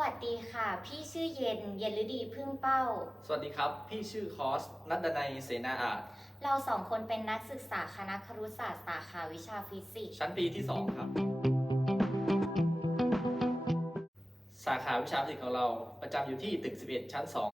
วัสดีค่ะ พี่ชื่อเย็น เย็นฤดีพึ่งเป้า สวัสดีครับ พี่ชื่อคอส นัดดนัยเสนาอาจ เราสองคนเป็นนักศึกษาคณะครุศาสตร์สาขาวิชาฟิสิกส์ ชั้นปีที่ 2 ครับ สาขาวิชาฟิสิกส์ของเราประจำอยู่ที่ตึก 11 ชั้น 2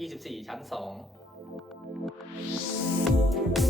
24 ชั้น 2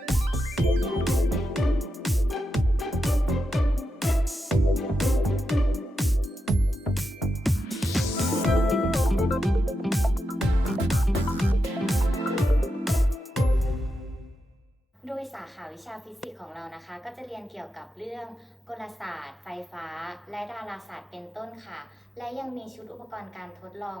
สาขาวิชาฟิสิกส์ของเรานะคะ ก็จะเรียนเกี่ยวกับเรื่องกลศาสตร์ ไฟฟ้า และดาราศาสตร์เป็นต้นค่ะ และยังมีชุดอุปกรณ์การทดลอง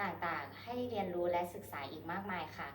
ต่างๆ ให้เรียนรู้และศึกษาอีกมากมายค่ะ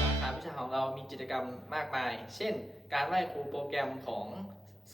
สาขาวิชาของเรามีกิจกรรมมากมาย เช่น การไหว้ครูโปรแกรมของ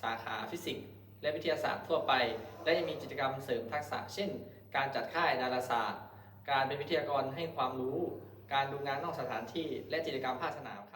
สาขาฟิสิกส์และวิทยาศาสตร์ทั่วไป และยังมีกิจกรรมเสริมทักษะ เช่น การจัดค่ายดาราศาสตร์ การเป็นวิทยากรให้ความรู้ การดูงานนอกสถานที่และกิจกรรมภาคสนามครับ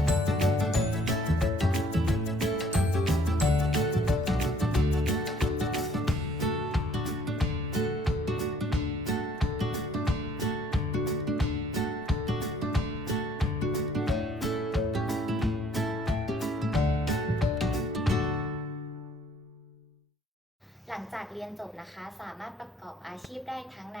ลังจากเรียนจบนะคะ สามารถประกอบอาชีพได้ทั้งใน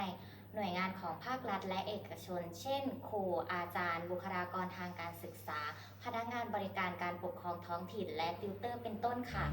หน่วยงานของภาครัฐและเอกชน เช่น ครู อาจารย์ บุคลากรทางการศึกษา พนักงานบริการการปกครองท้องถิ่น และติวเตอร์เป็นต้นค่ะ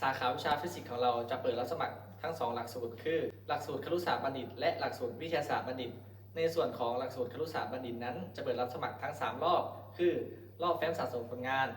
สาขาวิชาฟิสิกส์ของเราจะเปิดรับสมัครทั้ง 2 หลักสูตรคือ หลักสูตรครุศาสตร์บัณฑิต และหลักสูตรวิทยาศาสตร์บัณฑิต ในส่วนของหลักสูตรครุศาสตร์บัณฑิตนั้น จะเปิดรับสมัครทั้ง 3 รอบ คือ รอบแฟ้มสะสมผลงาน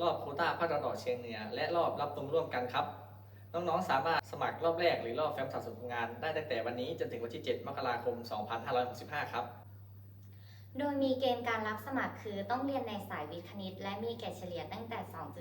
รอบโคต้าภาคตะวันออกเฉียงเหนือ และรอบรับตรงร่วมกันครับ น้องๆ สามารถสมัครรอบแรกหรือรอบแฟ้มสะสมผลงาน ได้ตั้งแต่วันนี้จนถึงวันที่ 7 มกราคม 2565 ครับ โดยมีเกณฑ์การรับสมัครคือต้องเรียนในสายวิทย์คณิต และมีเกรดเฉลี่ยตั้งแต่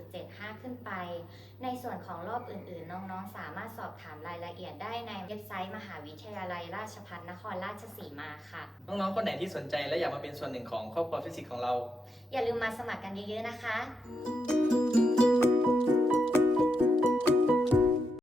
2.75 ขึ้นไป ในส่วนของรอบอื่นๆ น้องๆ สามารถสอบถามรายละเอียดได้ในเว็บไซต์มหาวิทยาลัยราชภัฏนครราชสีมาค่ะ น้องๆ คนไหนที่สนใจและอยากมาเป็นส่วนหนึ่งของครอบครัวฟิสิกส์ของเรา อย่าลืมมาสมัครกันเยอะๆ นะคะ